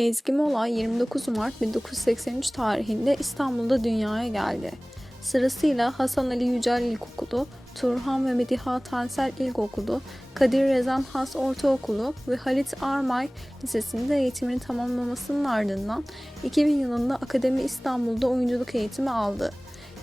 Ezgi Mola 29 Mart 1983 tarihinde İstanbul'da dünyaya geldi. Sırasıyla Hasan Ali Yücel İlkokulu, Turhan ve Mediha Tansel İlkokulu, Kadir Rezan Has Ortaokulu ve Halit Armay Lisesi'nde eğitimini tamamlamasının ardından 2000 yılında Akademi İstanbul'da oyunculuk eğitimi aldı.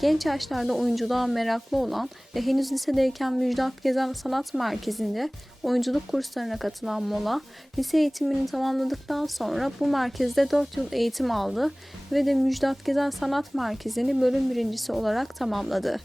Genç yaşlarda oyunculuğa meraklı olan ve henüz lisedeyken Müjdat Gezen Sanat Merkezi'nde oyunculuk kurslarına katılan Mola, lise eğitimini tamamladıktan sonra bu merkezde 4 yıl eğitim aldı ve de Müjdat Gezen Sanat Merkezi'ni bölüm birincisi olarak tamamladı.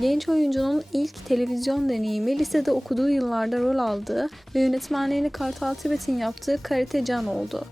Genç oyuncunun ilk televizyon deneyimi lisede okuduğu yıllarda rol aldığı ve yönetmenliğini Kartal Tibet'in yaptığı Karate Can oldu.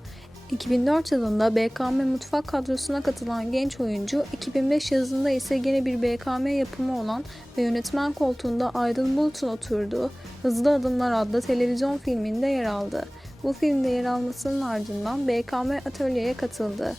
2004 yılında BKM Mutfak kadrosuna katılan genç oyuncu, 2005 yazında ise gene bir BKM yapımı olan ve yönetmen koltuğunda Aydın Bulut'un oturduğu Hızlı Adımlar adlı televizyon filminde yer aldı. Bu filmde yer almasının ardından BKM Atölye'ye katıldı.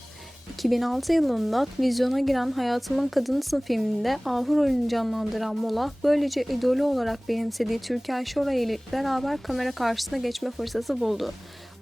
2006 yılında vizyona giren Hayatımın Kadınısın filminde Ahu rolünü canlandıran Mola, böylece idolü olarak benimsediği Türkan Şoray ile beraber kamera karşısına geçme fırsatı buldu.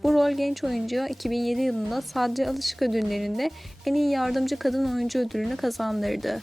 Bu rol genç oyuncuya 2007 yılında Sadri Alışık ödüllerinde en iyi yardımcı kadın oyuncu ödülünü kazandırdı.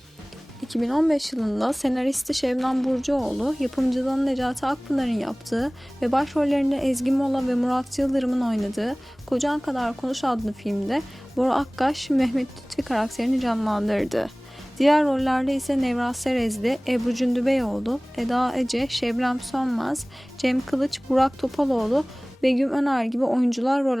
2015 yılında senaristi Şebnem Burcuoğlu, yapımcılığını Necati Akpınar'ın yaptığı ve başrollerinde Ezgi Mola ve Murat Yıldırım'ın oynadığı Kocan Kadar Konuş adlı filmde Bora Akkaş, Mehmet Lütfi karakterini canlandırdı. Diğer rollerde ise Nevra Serezli, Ebru Cündübeyoğlu, Eda Ece, Şebnem Sönmez, Cem Kılıç, Burak Topaloğlu, Begüm Öner gibi oyuncular rol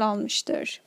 almıştır.